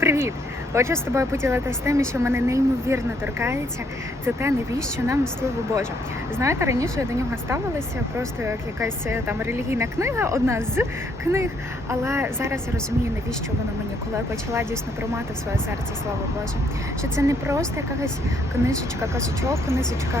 Привіт! Хочу з тобою поділитися тим, що мене неймовірно торкається. Це те, навіщо нам слово Боже. Знаєте, раніше я до нього ставилася просто як якась е, там релігійна книга, одна з книг. Але зараз я розумію, навіщо воно мені, коли я почала дійсно приймати в своє серце слово Боже. Що це не просто якась книжечка, казочок, книжечка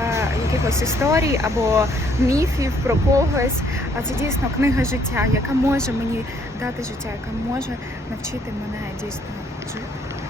якихось історій або міфів про когось, а це дійсно книга життя, яка може мені дати життя, яка може навчити мене дійсно жити.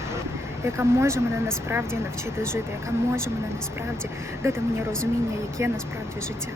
Яка може мене насправді навчити жити, яка може мене насправді дати мені розуміння, яке насправді життя.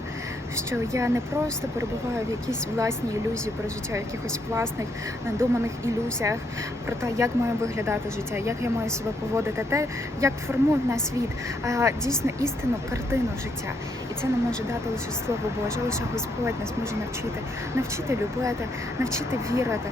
Що я не просто перебуваю в якійсь власній ілюзії про життя, в якихось власних надуманих ілюзіях про те, як має виглядати життя, як я маю себе поводити, те, як формує в нас світ, а дійсно істинну картину життя. І це нам може дати лише слово Боже, лише Господь нас може навчити, навчити любити, навчити вірити,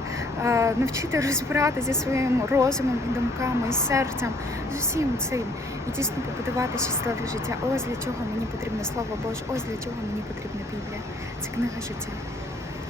навчити розбиратися зі своїм розумом і думками, і серцем, з усім цим. І дійсно побудувати щасливе життя. Ось для чого мені потрібне слово Боже, ось для чого мені потрібна Біблія. Це книга життя.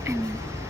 Амінь.